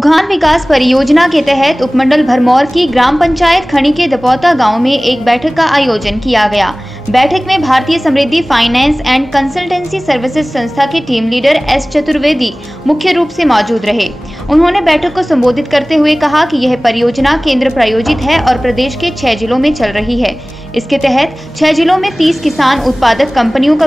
उघान विकास परियोजना के तहत उपमंडल भरमौर की ग्राम पंचायत खणी के दपौता गाँव में एक बैठक का आयोजन किया गया। बैठक में Bharatiya Samriddhi finance and consultancy services संस्था के टीम लीडर एस चतुर्वेदी मुख्य रूप से मौजूद रहे। उन्होंने बैठक को संबोधित करते हुए कहा कि यह परियोजना केंद्र प्रायोजित है और प्रदेश के छह जिलों में चल रही है। इसके तहत छह जिलों में 30 किसान उत्पादक कंपनियों का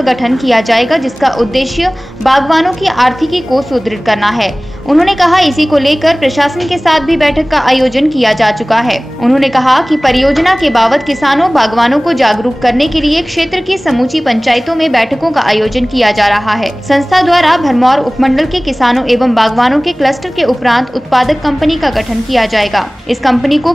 गठन किया जाएगा, जिसका उद्देश्य बागवानों की आर्थिकी को सुदृढ़ करना है। उन्होंने कहा, इसी को लेकर प्रशासन के साथ भी बैठक का आयोजन किया जा चुका है। उन्होंने कहा कि परियोजना के बाबत किसानों, बागवानों को जागरूक करने के लिए क्षेत्र की समूची पंचायतों में बैठकों का आयोजन किया जा रहा है। संस्था द्वारा भरमौर उपमंडल के किसानों एवं बागवानों के क्लस्टर के उपरांत उत्पादक कंपनी का गठन किया जाएगा। इस कंपनी को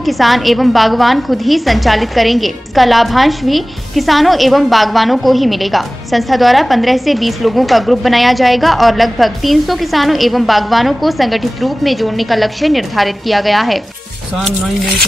किसान एवं बागवान खुद ही संचालित करेंगे। इसका लाभांश भी किसानों एवं बागवानों को ही मिलेगा। संस्था द्वारा 15 से 20 लोगों का ग्रुप बनाया जाएगा और लगभग 300 किसानों एवं बागवानों को संगठित रूप में जोड़ने का लक्ष्य निर्धारित किया गया है। किसान नई नई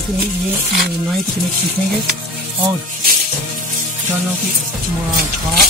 तकनीक सीखेंगे और किसानों की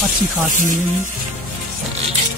अच्छी खाद मिलेगी,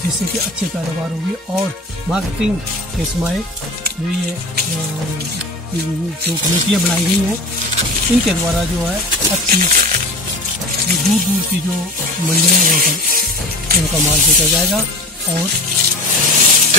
जिससे कि अच्छी पैदावार होगी और मार्केटिंग के समय ये जो कमेटियाँ बनाई गई हैं, इनके द्वारा जो है अच्छी दूर दूर की जो मंडियाँ हैं वहाँ पर उनका माल बेचा जाएगा और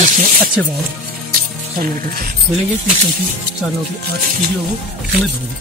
उससे अच्छे भाव किसानों को मिलेंगे। क्योंकि किसानों की आर्थिक चीज़ों को समृद्ध होगी।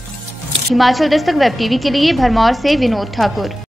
हिमाचल दस्तक, वेब टीवी के लिए भरमौर से विनोद ठाकुर।